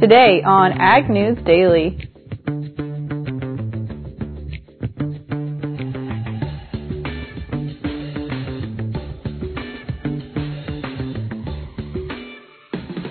Today on Ag News Daily.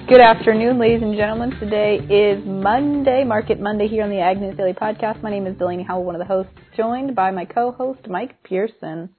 Good afternoon, ladies and gentlemen. Today is Monday, Market Monday here on the Ag News Daily podcast. My name is Delaney Howell, one of the hosts, joined by my co-host, Mike Pearson.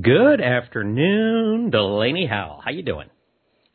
Good afternoon, Delaney Howell. How you doing?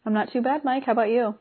I'm not too bad, Mike. How about you?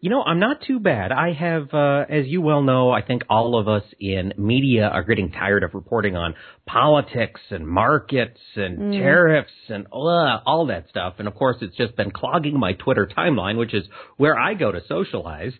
You know, I'm not too bad. I have, uh, as you well know, I think all of us in media are getting tired of reporting on politics and markets and mm. tariffs and uh, all that stuff. And of course, it's just been clogging my Twitter timeline, which is where I go to socialize.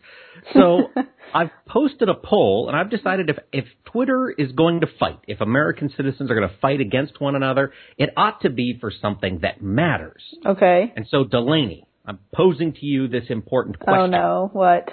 So I've posted a poll and I've decided if, if Twitter is going to fight, if American citizens are going to fight against one another, it ought to be for something that matters. Okay. And so Delaney, I'm posing to you this important oh, question. Oh no, what?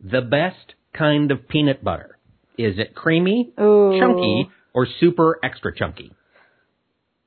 The best kind of peanut butter. Is it creamy, Ooh. chunky, or super extra chunky?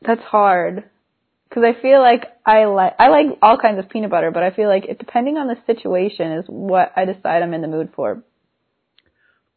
That's hard. Cause I feel like I like, I like all kinds of peanut butter, but I feel like it, depending on the situation is what I decide I'm in the mood for.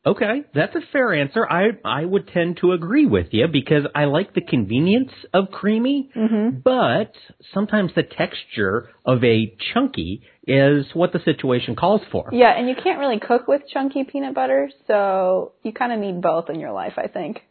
Okay, that's a fair answer. I I would tend to agree with you because I like the convenience of creamy, mm-hmm. but sometimes the texture of a chunky is what the situation calls for. Yeah, and you can't really cook with chunky peanut butter, so you kind of need both in your life, I think.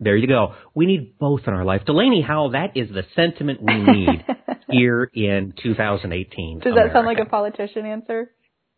There you go. We need both in our life. Delaney Howell, that is the sentiment we need here in 2018. Does America. that sound like a politician answer?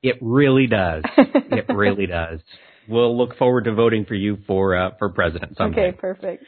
It really does. it really does. We'll look forward to voting for you for uh, for president someday. Okay, perfect.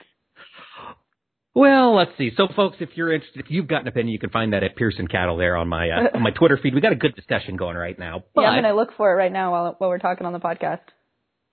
Well, let's see. So, folks, if you're interested, if you've got an opinion, you can find that at Pearson Cattle there on my uh, on my Twitter feed. We got a good discussion going right now. But... Yeah, I'm going to look for it right now while while we're talking on the podcast.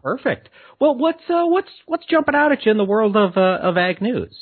Perfect. Well, what's uh, what's what's jumping out at you in the world of uh, of ag news?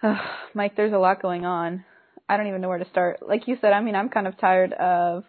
Mike, there's a lot going on. I don't even know where to start. Like you said, I mean, I'm kind of tired of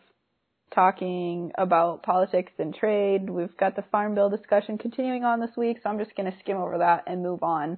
talking about politics and trade. We've got the Farm Bill discussion continuing on this week, so I'm just going to skim over that and move on.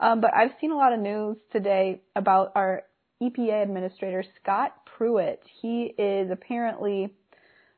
Um, but I've seen a lot of news today about our EPA administrator, Scott Pruitt. He is apparently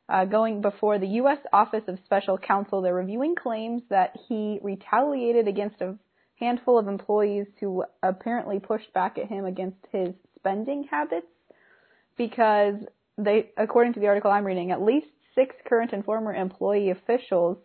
uh, going before the U.S. Office of Special Counsel. They're reviewing claims that he retaliated against a handful of employees who apparently pushed back at him against his spending habits because they, according to the article I'm reading, at least six current and former employee officials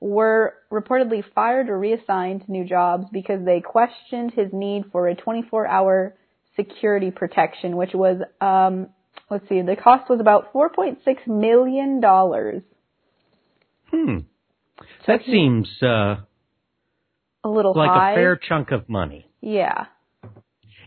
were reportedly fired or reassigned to new jobs because they questioned his need for a 24-hour security protection, which was, um, let's see, the cost was about 4.6 million dollars. Hmm. So that seems uh, a little like high. a fair chunk of money. Yeah.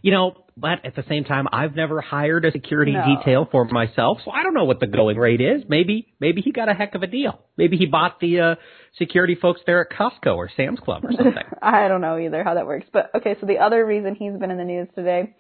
You know, but at the same time, I've never hired a security no. detail for myself, so I don't know what the going rate is. Maybe, maybe he got a heck of a deal. Maybe he bought the uh, security folks there at Costco or Sam's Club or something. I don't know either how that works. But okay, so the other reason he's been in the news today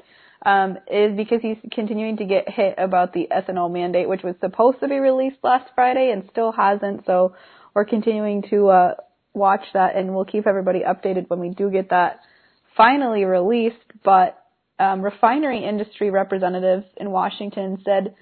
um, is because he's continuing to get hit about the ethanol mandate, which was supposed to be released last Friday and still hasn't. So we're continuing to uh, watch that, and we'll keep everybody updated when we do get that finally released. But um, refinery industry representatives in Washington said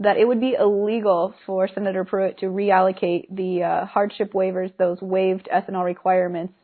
that it would be illegal for Senator Pruitt to reallocate the uh, hardship waivers, those waived ethanol requirements.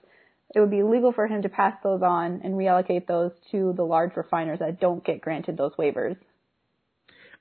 It would be illegal for him to pass those on and reallocate those to the large refiners that don't get granted those waivers.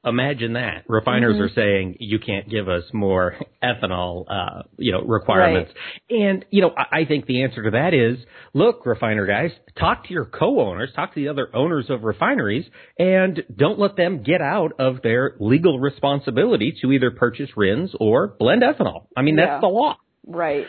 Imagine that. Refiners mm-hmm. are saying you can't give us more ethanol, uh, you know, requirements. Right. And, you know, I, I think the answer to that is, look, refiner guys, talk to your co-owners, talk to the other owners of refineries, and don't let them get out of their legal responsibility to either purchase RINs or blend ethanol. I mean, that's yeah. the law. Right.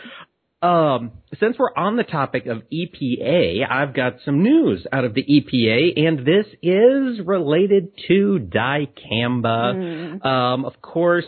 Um, since we're on the topic of EPA, I've got some news out of the EPA, and this is related to dicamba. Mm. Um, of course,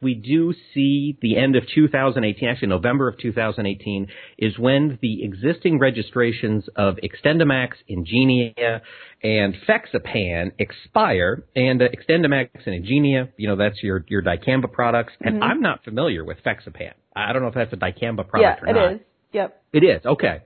we do see the end of 2018, actually November of 2018, is when the existing registrations of XtendiMax, Engenia, and Fexapan expire. And uh, XtendiMax and Engenia, you know, that's your, your dicamba products. And mm-hmm. I'm not familiar with Fexapan. I don't know if that's a dicamba product yeah, or not. Yeah, it is. Yep. It is. Okay.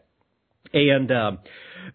And uh,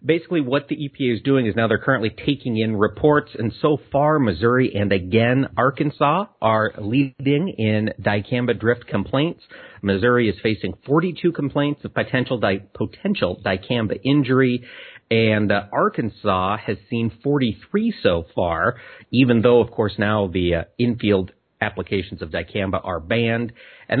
basically, what the EPA is doing is now they're currently taking in reports, and so far, Missouri and again Arkansas are leading in dicamba drift complaints. Missouri is facing 42 complaints of potential di- potential dicamba injury, and uh, Arkansas has seen 43 so far. Even though, of course, now the uh, infield applications of dicamba are banned, and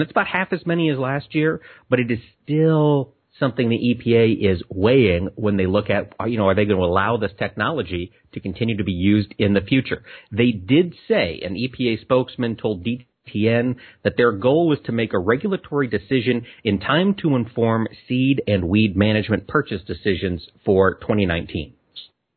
that's about half as many as last year, but it is still something the EPA is weighing when they look at, you know, are they going to allow this technology to continue to be used in the future? They did say, an EPA spokesman told DTN that their goal was to make a regulatory decision in time to inform seed and weed management purchase decisions for 2019.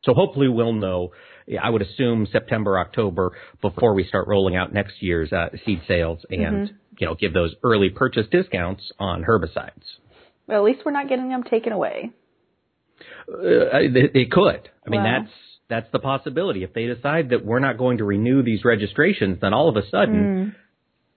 So hopefully we'll know, I would assume September, October before we start rolling out next year's uh, seed sales and, mm-hmm. you know, give those early purchase discounts on herbicides. Well, at least we're not getting them taken away. Uh, it, it could. I mean, that's that's the possibility. If they decide that we're not going to renew these registrations, then all of a sudden,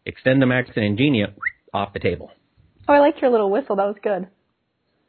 mm. XtendiMax and Engenia off the table. Oh, I liked your little whistle. That was good.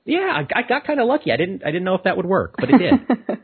Yeah, I, I got kind of lucky. I didn't I didn't know if that would work, but it did.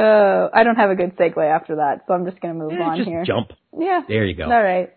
uh, I don't have a good segue after that, so I'm just going to move yeah, on just here. Jump. Yeah. There you go. All right.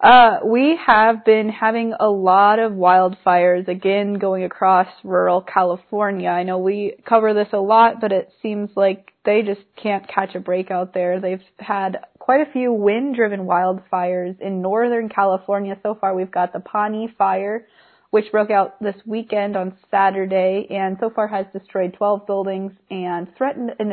Uh, we have been having a lot of wildfires again going across rural California. I know we cover this a lot, but it seems like they just can't catch a break out there. They've had quite a few wind driven wildfires in Northern California. So far we've got the Pawnee fire, which broke out this weekend on Saturday and so far has destroyed 12 buildings and threatened an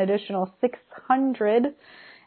additional 600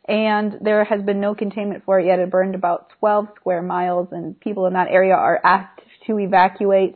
and there has been no containment for it yet. It burned about 12 square miles, and people in that area are asked to evacuate.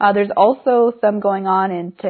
Uh, there's also some going on in, Te-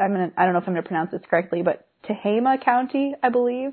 I'm gonna, I don't know if I'm going to pronounce this correctly, but Tehama County, I believe.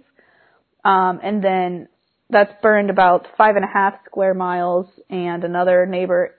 Um, and then that's burned about five and a half square miles, and another neighbor,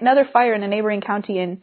another fire in a neighboring county in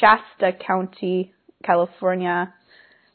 Shasta County, California,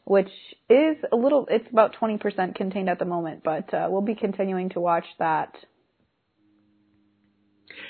which is a little, it's about 20% contained at the moment, but uh, we'll be continuing to watch that.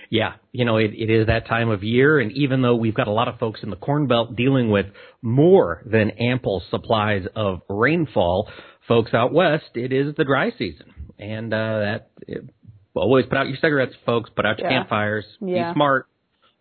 Yeah, you know, it, it is that time of year, and even though we've got a lot of folks in the Corn Belt dealing with more than ample supplies of rainfall, folks out west, it is the dry season, and uh, that it, always put out your cigarettes, folks. Put out your yeah. campfires. Yeah. Be smart.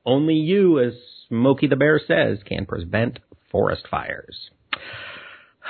Only you, as Smokey the Bear says, can prevent forest fires.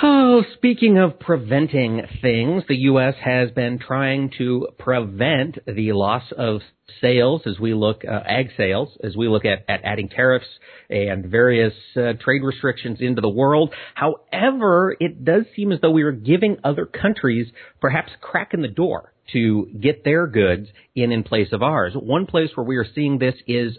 Oh, speaking of preventing things, the U.S. has been trying to prevent the loss of sales as we look, uh, ag sales, as we look at, at adding tariffs and various uh, trade restrictions into the world. However, it does seem as though we are giving other countries perhaps a crack in the door to get their goods in in place of ours. One place where we are seeing this is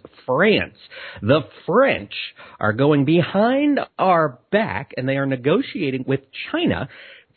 France. The French are going behind our back and they are negotiating with China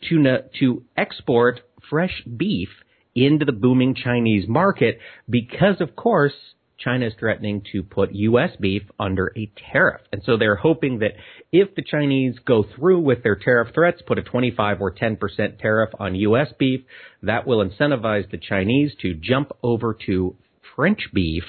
to to export fresh beef into the booming Chinese market because of course China is threatening to put U.S. beef under a tariff. And so they're hoping that if the Chinese go through with their tariff threats, put a 25 or 10% tariff on U.S. beef, that will incentivize the Chinese to jump over to French beef.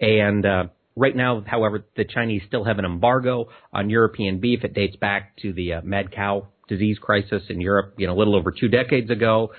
And, uh, Right now, however, the Chinese still have an embargo on European beef. It dates back to the uh, mad cow disease crisis in Europe, you know, a little over two decades ago.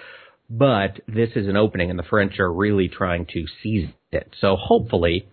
But this is an opening, and the French are really trying to seize it. So hopefully,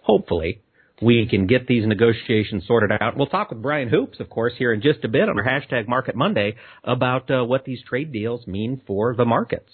hopefully, we can get these negotiations sorted out. We'll talk with Brian Hoops, of course, here in just a bit on our hashtag Market Monday about uh, what these trade deals mean for the markets.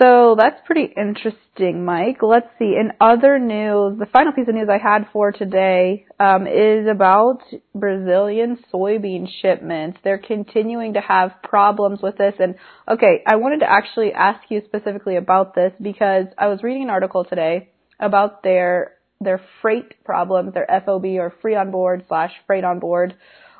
So that's pretty interesting, Mike. Let's see. In other news, the final piece of news I had for today um, is about Brazilian soybean shipments. They're continuing to have problems with this. And okay, I wanted to actually ask you specifically about this because I was reading an article today about their their freight problems, their FOB or free on board slash freight on board,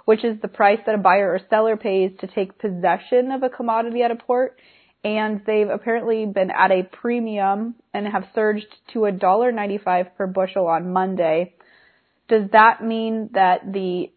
which is the price that a buyer or seller pays to take possession of a commodity at a port and they've apparently been at a premium and have surged to a dollar ninety-five per bushel on Monday. Does that mean that the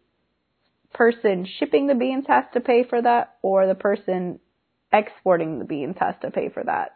person shipping the beans has to pay for that, or the person exporting the beans has to pay for that?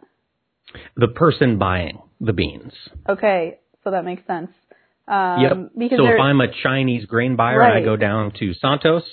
The person buying the beans. Okay, so that makes sense. Um, yep. Because so if I'm a Chinese grain buyer right. and I go down to Santos,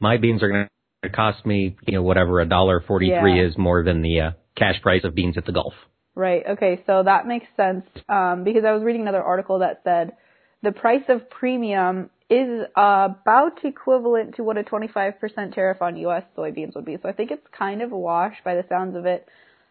my beans are going to cost me, you know, whatever a dollar forty three Yeah. is more than the uh, cash price of beans at the Gulf. Right. Okay. So that makes sense um, because I was reading another article that said the price of premium is about equivalent to what a 25% tariff on U.S. soybeans would be. So I think it's kind of a wash by the sounds of it.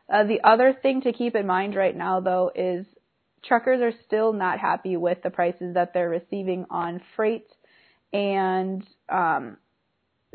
Uh, the other thing to keep in mind right now, though, is truckers are still not happy with the prices that they're receiving on freight, and um,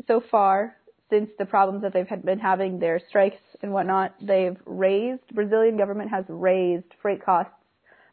so far, since the problems that they've been having, their strikes and whatnot, they've raised, Brazilian government has raised freight costs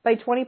by 20%,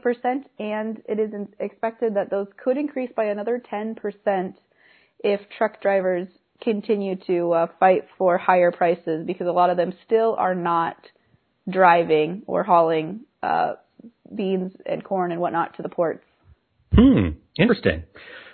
and it is expected that those could increase by another 10% if truck drivers continue to uh, fight for higher prices because a lot of them still are not driving or hauling uh, beans and corn and whatnot to the ports. Hmm, interesting.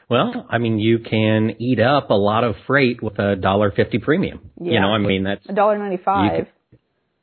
Well, I mean, you can eat up a lot of freight with a dollar fifty premium. Yeah. You know, I mean, that's A dollar ninety-five.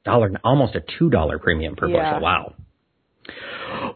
dollar, almost a two dollar premium per Yeah. bushel. Wow.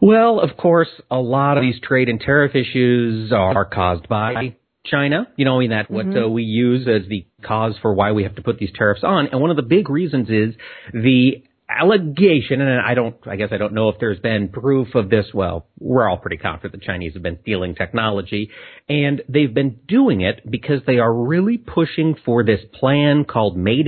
Well, of course, a lot of these trade and tariff issues are caused by China. You know, I mean that what Mm-hmm. uh, we use as the cause for why we have to put these tariffs on, and one of the big reasons is the allegation, and I don't, I guess I don't know if there's been proof of this. Well, we're all pretty confident the Chinese have been stealing technology, and they've been doing it because they are really pushing for this plan called Made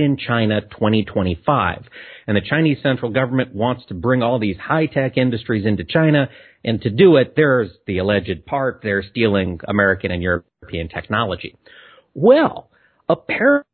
in China 2025. And the Chinese central government wants to bring all these high-tech industries into China, and to do it, there's the alleged part, they're stealing American and European technology. Well, apparently,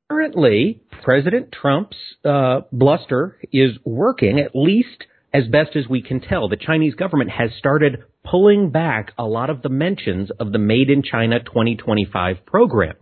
President Trump's uh, bluster is working, at least as best as we can tell. The Chinese government has started pulling back a lot of the mentions of the Made in China 2025 program.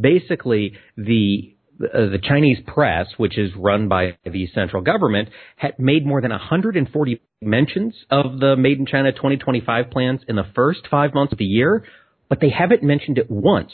Basically, the uh, the Chinese press, which is run by the central government, had made more than 140 mentions of the Made in China 2025 plans in the first five months of the year, but they haven't mentioned it once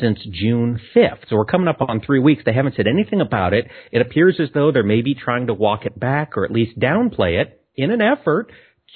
since June 5th. So we're coming up on three weeks. They haven't said anything about it. It appears as though they're maybe trying to walk it back or at least downplay it in an effort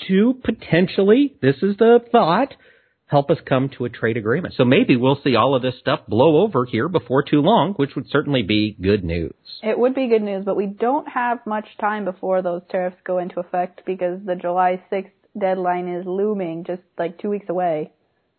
to potentially, this is the thought, help us come to a trade agreement. So maybe we'll see all of this stuff blow over here before too long, which would certainly be good news. It would be good news, but we don't have much time before those tariffs go into effect because the July 6th deadline is looming just like two weeks away.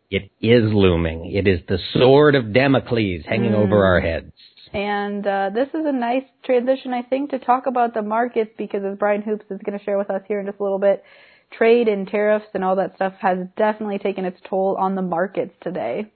It is looming. It is the sword of Damocles hanging over our heads. And uh, this is a nice transition, I think, to talk about the markets because as Brian Hoops is going to share with us here in just a little bit, trade and tariffs and all that stuff has definitely taken its toll on the markets today.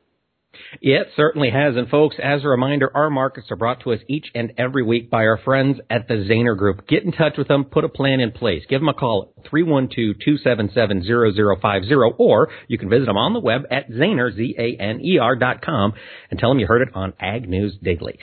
It certainly has. And folks, as a reminder, our markets are brought to us each and every week by our friends at the Zaner Group. Get in touch with them, put a plan in place. Give them a call at 312-277-0050 or you can visit them on the web at Zaner, Z-A-N-E-R dot com and tell them you heard it on Ag News Daily.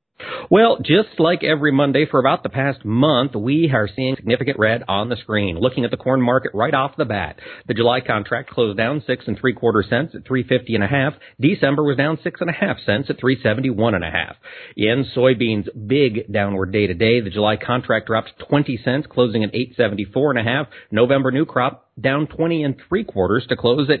Well, just like every Monday for about the past month, we are seeing significant red on the screen. Looking at the corn market right off the bat, the July contract closed down six and three quarter cents at three fifty and a half. December was down six and a half cents at three seventy one and a half. In soybeans, big downward day to day. The July contract dropped twenty cents, closing at eight seventy four and a half. November new crop down 20 and three quarters to close at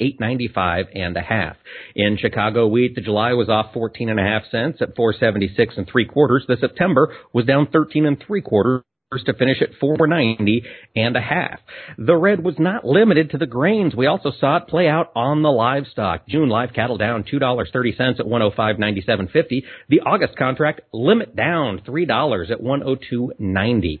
895 and a half. In Chicago wheat, the July was off 14 and a half cents at 476 and three quarters. The September was down 13 and three quarters to finish at 490 and a half. The red was not limited to the grains. We also saw it play out on the livestock. June live cattle down $2.30 at 105.97.50. The August contract limit down $3 at 102.90.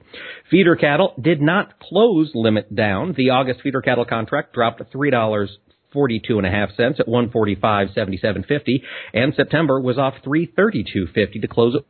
Feeder cattle did not close limit down. The August feeder cattle contract dropped $3 42 and a half cents at 145.77.50 and September was off 332.50 to close at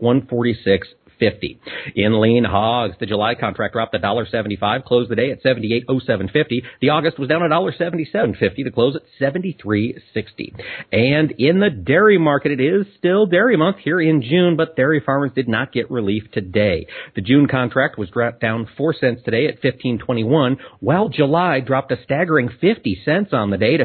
146 fifty. In lean hogs, the July contract dropped $1.75, closed the day at 78.0750. The August was down $1.7750 to close at 73.60. And in the dairy market, it is still dairy month here in June, but dairy farmers did not get relief today. The June contract was dropped down 4 cents today at 15.21, while July dropped a staggering 50 cents on the day to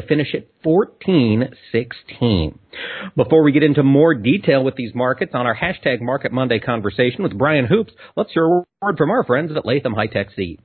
finish at 14.16. Before we get into more detail with these markets on our hashtag Market Monday conversation with Brian Hoops, let's hear a word from our friends at Latham Hi-Tech Seeds.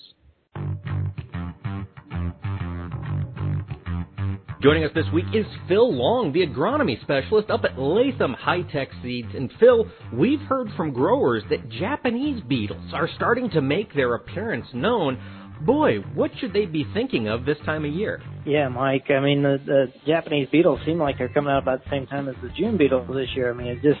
Joining us this week is Phil Long, the agronomy specialist up at Latham Hi-Tech Seeds. And Phil, we've heard from growers that Japanese beetles are starting to make their appearance known. Boy, what should they be thinking of this time of year? Yeah, Mike. I mean, the, the Japanese beetles seem like they're coming out about the same time as the June beetles this year. I mean, it's just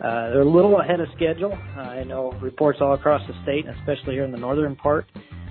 uh, they're a little ahead of schedule. Uh, I know reports all across the state, and especially here in the northern part.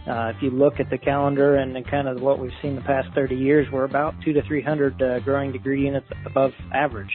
Uh, if you look at the calendar and, and kind of what we've seen the past 30 years, we're about two to 300 uh, growing degree units above average,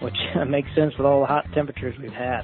which makes sense with all the hot temperatures we've had.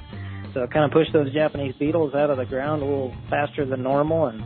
So it kind of pushed those Japanese beetles out of the ground a little faster than normal, and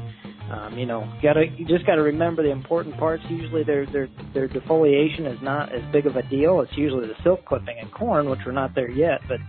um, you know, gotta you just got to remember the important parts. Usually, their their their defoliation is not as big of a deal. It's usually the silk clipping and corn, which we're not there yet, but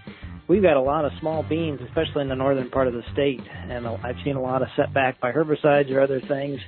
we've got a lot of small beans, especially in the northern part of the state, and I've seen a lot of setback by herbicides or other things.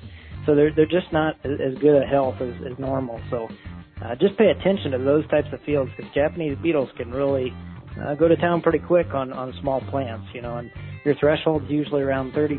So they're they're just not as good a health as, as normal. So uh, just pay attention to those types of fields because Japanese beetles can really uh, go to town pretty quick on on small plants. You know, and your threshold's usually around 30%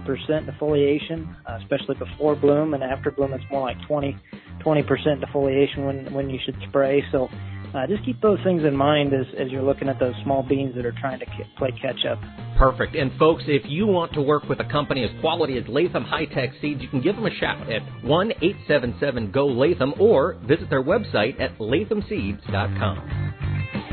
defoliation, uh, especially before bloom, and after bloom it's more like 20 20% defoliation when when you should spray. So uh, just keep those things in mind as, as you're looking at those small beans that are trying to k- play catch up. Perfect. And folks, if you want to work with a company as quality as Latham Hi-Tech Seeds, you can give them a shout at 1 877 GO Latham or visit their website at lathamseeds.com.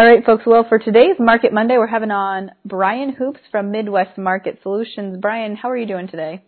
All right, folks. Well, for today's Market Monday, we're having on Brian Hoops from Midwest Market Solutions. Brian, how are you doing today?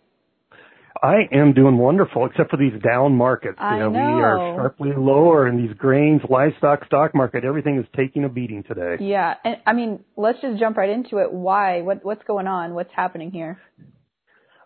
I am doing wonderful, except for these down markets. I you know, know. we are sharply lower in these grains, livestock, stock market. Everything is taking a beating today. Yeah, and I mean, let's just jump right into it. Why? What what's going on? What's happening here?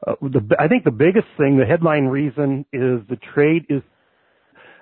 Uh, the, I think the biggest thing, the headline reason, is the trade is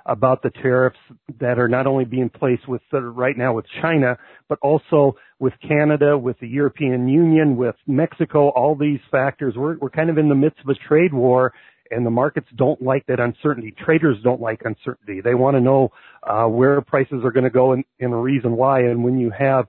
about the tariffs that are not only being placed with uh, right now with China, but also with Canada, with the European Union, with Mexico, all these factors. We're, we're kind of in the midst of a trade war and the markets don't like that uncertainty. Traders don't like uncertainty. They want to know uh, where prices are going to go and, and a reason why. And when you have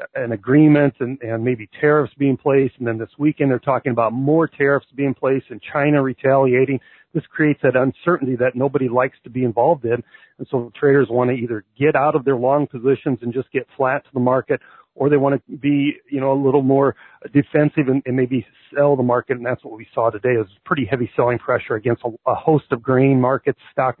an agreement and, and maybe tariffs being placed, and then this weekend they're talking about more tariffs being placed and China retaliating, this creates that uncertainty that nobody likes to be involved in. And so traders want to either get out of their long positions and just get flat to the market, or they want to be, you know, a little more defensive and, and maybe sell the market. And that's what we saw today is pretty heavy selling pressure against a, a host of grain markets, stock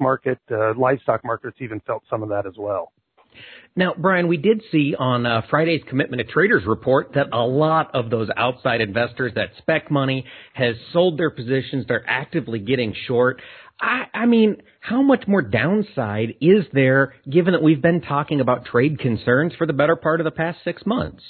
market, uh, livestock markets even felt some of that as well. Now, Brian, we did see on uh, Friday's Commitment to Traders report that a lot of those outside investors, that spec money, has sold their positions. They're actively getting short. I, I mean, how much more downside is there given that we've been talking about trade concerns for the better part of the past six months?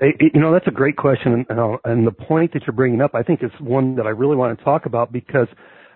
You know, that's a great question. And the point that you're bringing up, I think is one that I really want to talk about because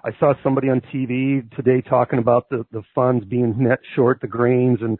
I saw somebody on TV today talking about the, the funds being net short the grains and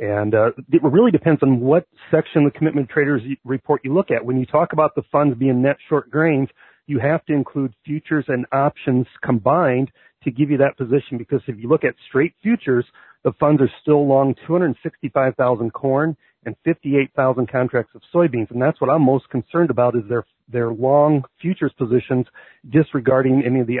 and uh, it really depends on what section of the commitment traders report you look at. When you talk about the funds being net short grains, you have to include futures and options combined to give you that position because if you look at straight futures, the funds are still long 265,000 corn and 58,000 contracts of soybeans. And that's what I'm most concerned about is their, their long futures positions disregarding any of the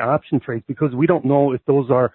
option trades because we don't know if those are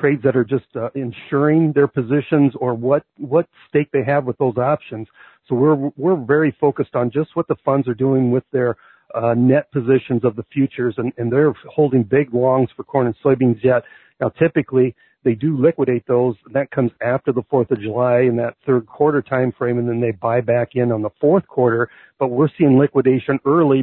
trades that are just uh, ensuring their positions or what what stake they have with those options. So we're we're very focused on just what the funds are doing with their uh, net positions of the futures, and, and they're holding big longs for corn and soybeans yet. Now, typically, they do liquidate those. That comes after the 4th of July in that third quarter time frame, and then they buy back in on the fourth quarter. But we're seeing liquidation early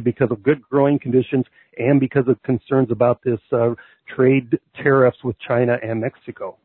because of good growing conditions and because of concerns about this uh, trade tariffs with China and Mexico.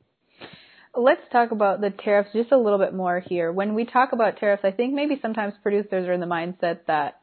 Let's talk about the tariffs just a little bit more here. When we talk about tariffs, I think maybe sometimes producers are in the mindset that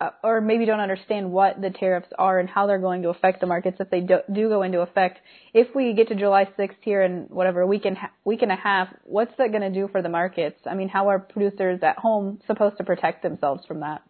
Uh, or maybe don't understand what the tariffs are and how they're going to affect the markets if they do, do go into effect. If we get to July 6th here in whatever week and week and a half, what's that going to do for the markets? I mean, how are producers at home supposed to protect themselves from that?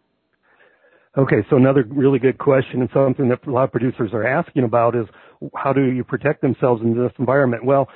Okay, so another really good question and something that a lot of producers are asking about is how do you protect themselves in this environment? Well,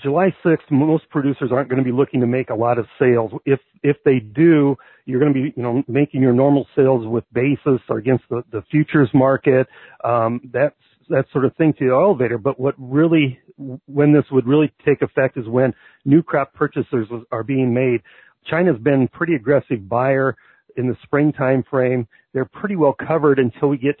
July 6th, most producers aren't going to be looking to make a lot of sales. If if they do, you're going to be you know making your normal sales with basis or against the, the futures market. Um, that's that sort of thing to the elevator. But what really, when this would really take effect is when new crop purchasers are being made. China's been pretty aggressive buyer in the spring time frame. They're pretty well covered until we get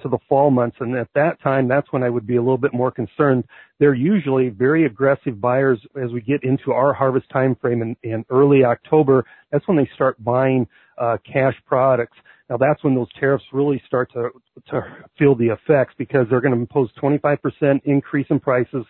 to the fall months. And at that time, that's when I would be a little bit more concerned. They're usually very aggressive buyers as we get into our harvest time frame in, in early October. That's when they start buying uh, cash products. Now that's when those tariffs really start to, to feel the effects because they're going to impose 25% increase in prices.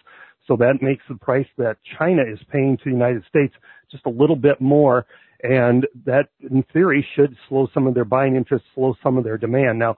So that makes the price that China is paying to the United States just a little bit more and that in theory should slow some of their buying interest, slow some of their demand. Now,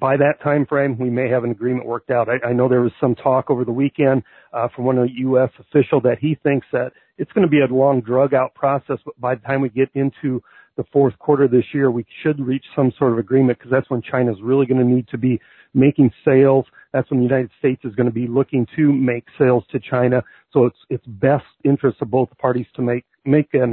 by that time frame, we may have an agreement worked out. I, I know there was some talk over the weekend uh, from one of the U.S. official that he thinks that it's going to be a long drug out process, but by the time we get into the fourth quarter this year, we should reach some sort of agreement because that's when China is really going to need to be making sales. That's when the United States is going to be looking to make sales to China. So it's it's best interest of both parties to make make an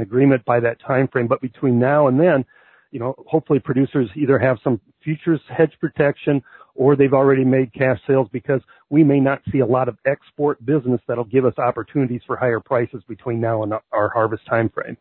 agreement by that time frame. But between now and then, you know, hopefully producers either have some futures hedge protection or they've already made cash sales because we may not see a lot of export business that'll give us opportunities for higher prices between now and our harvest time frame.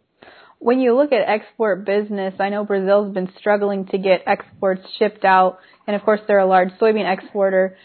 When you look at export business, I know Brazil's been struggling to get exports shipped out, and of course they're a large soybean exporter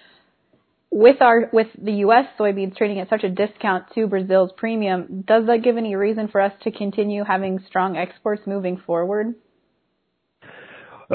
with our with the U.S. soybeans trading at such a discount to Brazil's premium, does that give any reason for us to continue having strong exports moving forward?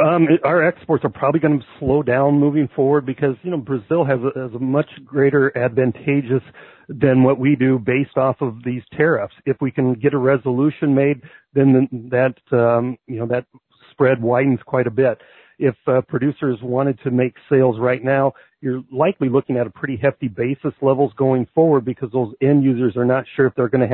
Um, our exports are probably going to slow down moving forward because you know Brazil has a, has a much greater advantageous than what we do based off of these tariffs. If we can get a resolution made, then that um, you know that spread widens quite a bit if uh, producers wanted to make sales right now, you're likely looking at a pretty hefty basis levels going forward because those end users are not sure if they're going to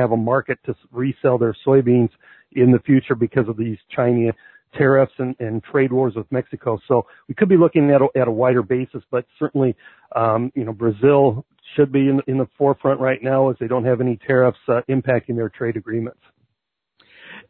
have a market to resell their soybeans in the future because of these Chinese tariffs and, and trade wars with Mexico. So we could be looking at a, at a wider basis, but certainly, um, you know, Brazil should be in, in the forefront right now as they don't have any tariffs uh, impacting their trade agreements.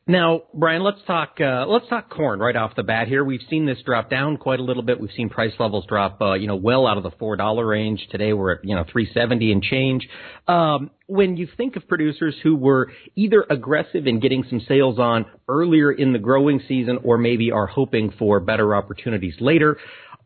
Now, Brian, let's talk uh, let's talk corn right off the bat here. We've seen this drop down quite a little bit. We've seen price levels drop, uh, you know, well out of the four dollar range. Today we're at you know three seventy and change. Um, when you think of producers who were either aggressive in getting some sales on earlier in the growing season, or maybe are hoping for better opportunities later,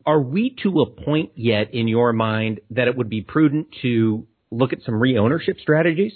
are we to a point yet in your mind that it would be prudent to look at some re-ownership strategies?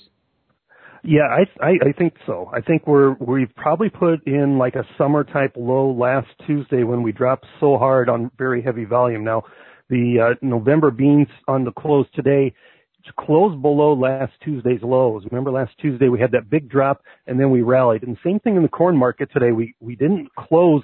Yeah, I, I I think so. I think we're we've probably put in like a summer type low last Tuesday when we dropped so hard on very heavy volume. Now, the uh, November beans on the close today closed below last Tuesday's lows. Remember last Tuesday we had that big drop and then we rallied. And same thing in the corn market today. We we didn't close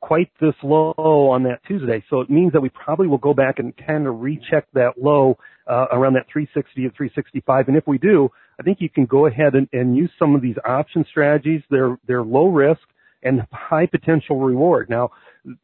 quite this low on that Tuesday. So it means that we probably will go back and kind of recheck that low uh, around that 360 to 365. And if we do, I think you can go ahead and, and use some of these option strategies. They're, they're low risk and high potential reward. Now,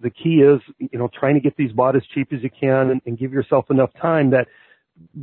the key is, you know, trying to get these bought as cheap as you can and, and give yourself enough time that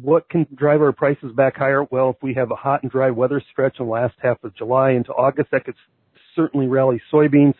what can drive our prices back higher? Well, if we have a hot and dry weather stretch in the last half of July into August, that could certainly rally soybeans.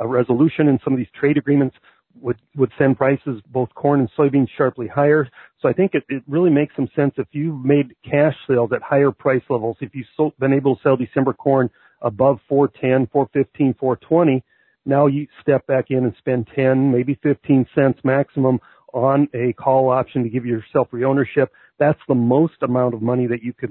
A resolution in some of these trade agreements would would send prices both corn and soybeans sharply higher. So I think it, it really makes some sense if you've made cash sales at higher price levels. If you've been able to sell December corn above 410, 415, 420, now you step back in and spend 10, maybe 15 cents maximum on a call option to give yourself reownership. That's the most amount of money that you could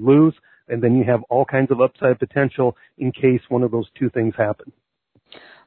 lose, and then you have all kinds of upside potential in case one of those two things happen.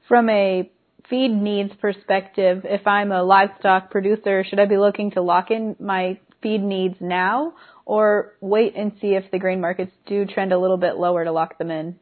From a feed needs perspective, if I'm a livestock producer, should I be looking to lock in my feed needs now or wait and see if the grain markets do trend a little bit lower to lock them in?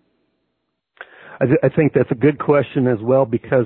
I, th- I think that's a good question as well because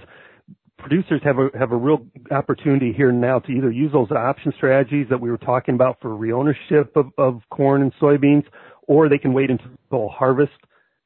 producers have a have a real opportunity here now to either use those option strategies that we were talking about for reownership of, of corn and soybeans, or they can wait until harvest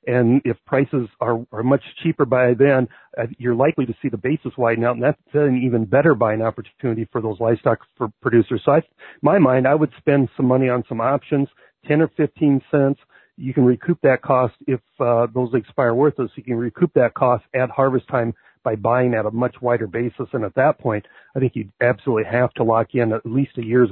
and if prices are, are much cheaper by then, uh, you're likely to see the basis widen out, and that's an even better buying opportunity for those livestock for producers. So, I, my mind, I would spend some money on some options, 10 or 15 cents. You can recoup that cost if uh, those expire worthless. You can recoup that cost at harvest time by buying at a much wider basis. And at that point, I think you absolutely have to lock in at least a year's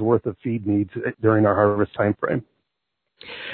worth of feed needs during our harvest time frame.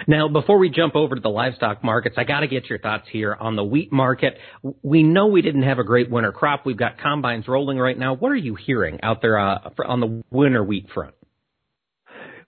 Now, before we jump over to the livestock markets, I got to get your thoughts here on the wheat market. We know we didn't have a great winter crop. We've got combines rolling right now. What are you hearing out there uh, on the winter wheat front?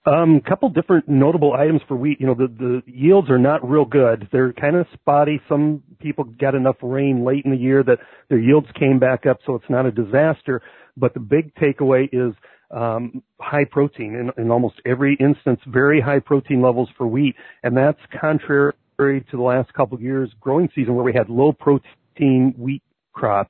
A um, couple different notable items for wheat. You know, the, the yields are not real good. They're kind of spotty. Some people got enough rain late in the year that their yields came back up, so it's not a disaster. But the big takeaway is um, high protein in, in almost every instance, very high protein levels for wheat, and that's contrary to the last couple of years growing season where we had low protein wheat crop.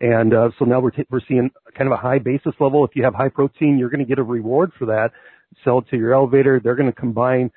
And uh, so now we're t- we're seeing kind of a high basis level. If you have high protein, you're going to get a reward for that sell it to your elevator. They're going to combine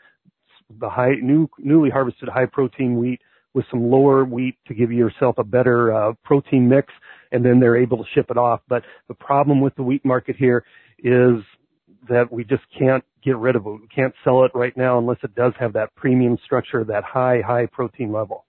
the high, new, newly harvested high protein wheat with some lower wheat to give yourself a better uh, protein mix, and then they're able to ship it off. But the problem with the wheat market here is that we just can't get rid of it. We can't sell it right now unless it does have that premium structure, that high, high protein level.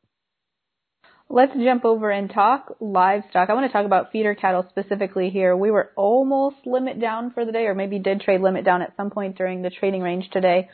Let's jump over and talk livestock. I want to talk about feeder cattle specifically here. We were almost limit down for the day, or maybe did trade limit down at some point during the trading range today.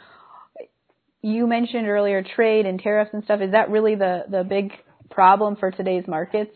You mentioned earlier trade and tariffs and stuff. Is that really the, the big problem for today's markets?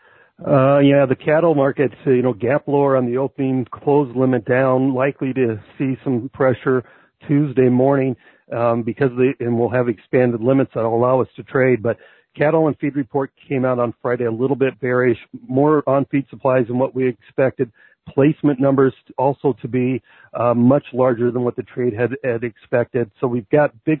Uh, yeah, the cattle markets, you know, gap lower on the opening, close limit down, likely to see some pressure Tuesday morning, um, because they, and we'll have expanded limits that'll allow us to trade, but Cattle and feed report came out on Friday a little bit bearish, more on feed supplies than what we expected. Placement numbers also to be uh, much larger than what the trade had, had expected. So we've got big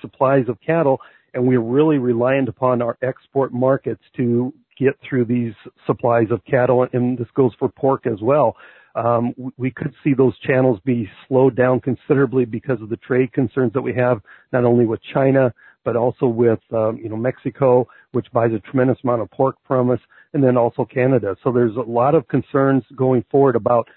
supplies of cattle, and we're really reliant upon our export markets to get through these supplies of cattle, and this goes for pork as well. Um, we could see those channels be slowed down considerably because of the trade concerns that we have, not only with China, but also with um, you know Mexico, which buys a tremendous amount of pork from us, and then also Canada. So there's a lot of concerns going forward about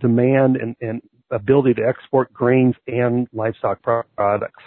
demand and, and ability to export grains and livestock products.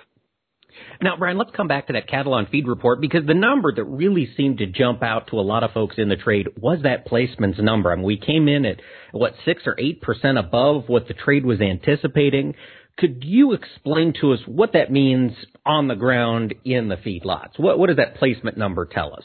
Now, Brian, let's come back to that cattle on feed report because the number that really seemed to jump out to a lot of folks in the trade was that placements number. I mean, we came in at what six or eight percent above what the trade was anticipating. Could you explain to us what that means on the ground in the feedlots? What, what does that placement number tell us?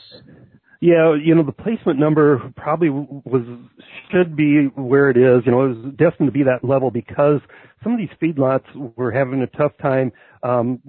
Yeah, you know, the placement number probably was, should be where it is. You know, it was destined to be that level because some of these feedlots were having a tough time, um,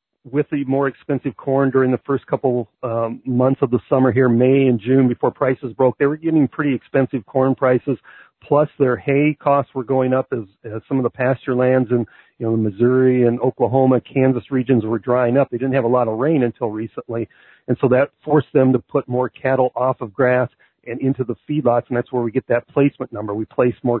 with the more expensive corn during the first couple um, months of the summer here, May and June, before prices broke, they were getting pretty expensive corn prices. Plus, their hay costs were going up as, as some of the pasture lands in you know, Missouri and Oklahoma, Kansas regions were drying up. They didn't have a lot of rain until recently. And so that forced them to put more cattle off of grass and into the feedlots. And that's where we get that placement number. We place more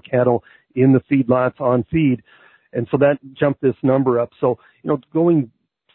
cattle in the feedlots on feed. And so that jumped this number up. So, you know, going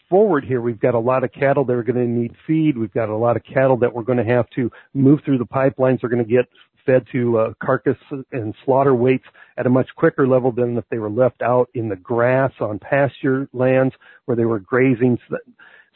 forward here, we've got a lot of cattle that are going to need feed. We've got a lot of cattle that we're going to have to move through the pipelines. They're going to get fed to uh, carcass and slaughter weights at a much quicker level than if they were left out in the grass on pasture lands where they were grazing.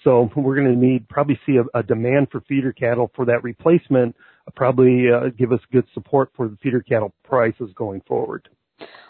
So we're going to need probably see a, a demand for feeder cattle for that replacement. Uh, probably uh, give us good support for the feeder cattle prices going forward.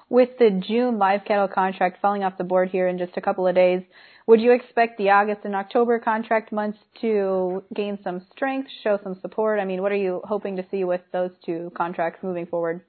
With the June live cattle contract falling off the board here in just a couple of days, would you expect the August and October contract months to gain some strength, show some support? I mean, what are you hoping to see with those two contracts moving forward?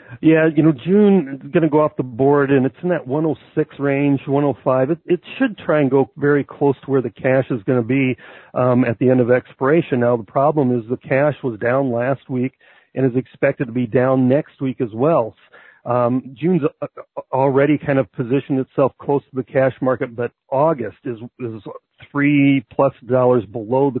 Yeah, you know, June is going to go off the board and it's in that 106 range, 105. It, it should try and go very close to where the cash is going to be um, at the end of expiration. Now, the problem is the cash was down last week and is expected to be down next week as well. Um, June's uh, already kind of positioned itself close to the cash market, but August is is three plus dollars below the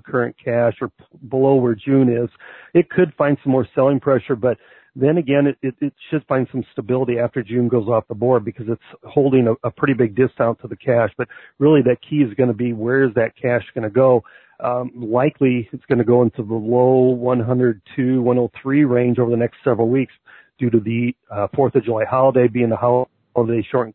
current cash or below where June is. It could find some more selling pressure, but then again, it, should find some stability after June goes off the board because it's holding a, pretty big discount to the cash. But really, that key is going to be where is that cash going to go? Um, likely, it's going to go into the low 102, 103 range over the next several weeks due to the uh, Fourth of July holiday being the holiday shortened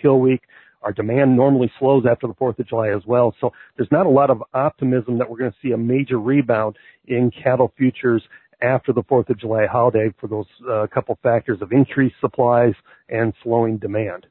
kill week. Our demand normally slows after the Fourth of July as well. So there's not a lot of optimism that we're going to see a major rebound in cattle futures after the 4th of July holiday for those uh, couple factors of increased supplies and slowing demand.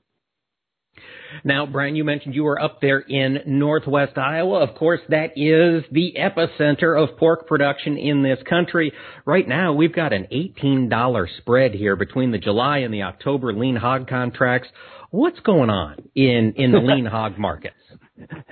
Now, Brian, you mentioned you were up there in northwest Iowa. Of course, that is the epicenter of pork production in this country. Right now, we've got an $18 spread here between the July and the October lean hog contracts. What's going on in, in the lean hog markets?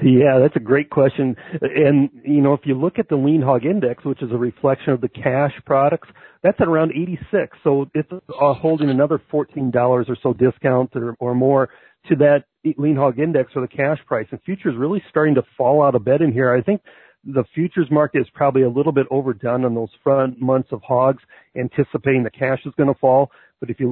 Yeah, that's a great question. And, you know, if you look at the lean hog index, which is a reflection of the cash products, that's at around 86. So it's uh, holding another $14 or so discount or, or more to that lean hog index or the cash price. And futures really starting to fall out of bed in here. I think the futures market is probably a little bit overdone on those front months of hogs, anticipating the cash is going to fall. But if you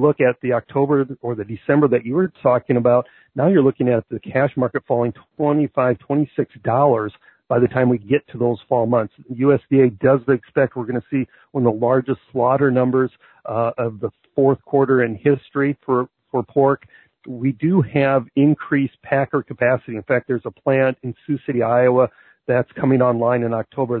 look at the October or the December that you were talking about, now you're looking at the cash market falling 25, 26 dollars by the time we get to those fall months. USDA does expect we're going to see one of the largest slaughter numbers uh, of the fourth quarter in history for for pork we do have increased packer capacity. In fact, there's a plant in Sioux City, Iowa that's coming online in October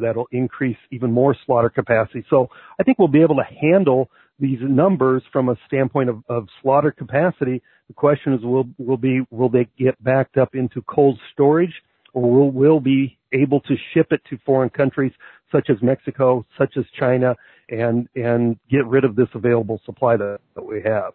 that'll increase even more slaughter capacity. So I think we'll be able to handle these numbers from a standpoint of, of slaughter capacity. The question is, will, will be, will they get backed up into cold storage or will, will be able to ship it to foreign countries such as Mexico, such as China, and, and get rid of this available supply that, that we have?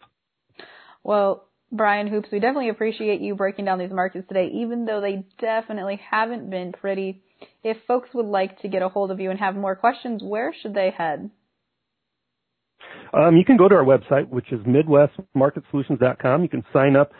Well, Brian Hoops, we definitely appreciate you breaking down these markets today, even though they definitely haven't been pretty. If folks would like to get a hold of you and have more questions, where should they head? Um, you can go to our website, which is MidwestMarketSolutions.com. You can sign up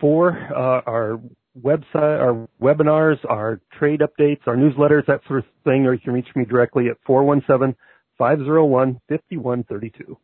for uh, our website, our webinars, our trade updates, our newsletters, that sort of thing, or you can reach me directly at 417 501 5132.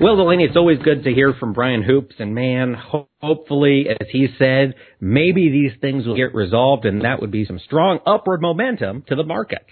Well, Delaney, it's always good to hear from Brian Hoops, and man, ho- hopefully, as he said, maybe these things will get resolved, and that would be some strong upward momentum to the markets.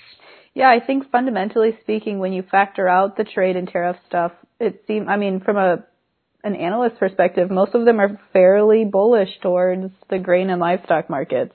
Yeah, I think fundamentally speaking, when you factor out the trade and tariff stuff, it seems, I mean, from a an analyst perspective, most of them are fairly bullish towards the grain and livestock markets.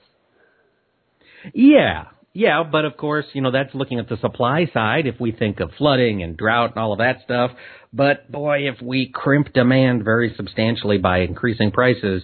Yeah, yeah, but of course, you know, that's looking at the supply side if we think of flooding and drought and all of that stuff. But boy, if we crimp demand very substantially by increasing prices,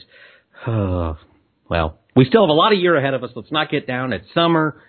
well, we still have a lot of year ahead of us. Let's not get down. It's summer.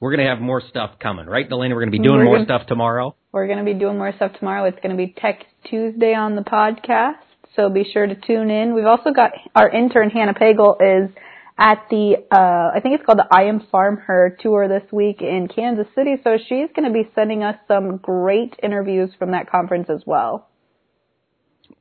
We're going to have more stuff coming, right, Delaney? We're going to be doing we're more gonna, stuff tomorrow. We're going to be doing more stuff tomorrow. It's going to be Tech Tuesday on the podcast. So be sure to tune in. We've also got our intern, Hannah Pagel, is at the uh I think it's called the I Am Farm Her tour this week in Kansas City. So she's going to be sending us some great interviews from that conference as well.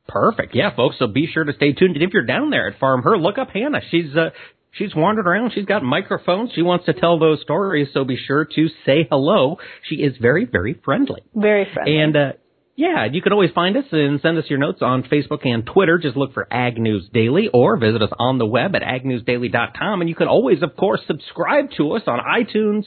Perfect. Yeah, folks. So be sure to stay tuned. And if you're down there at Farm Her, look up Hannah. She's uh she's wandered around. She's got microphones. She wants to tell those stories. So be sure to say hello. She is very very friendly. Very friendly. And uh yeah, you can always find us and send us your notes on Facebook and Twitter. Just look for Ag News Daily or visit us on the web at agnewsdaily.com. And you can always, of course, subscribe to us on iTunes,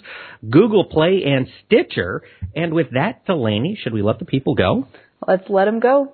Google Play, and Stitcher. And with that, Delaney, should we let the people go? Let's let them go.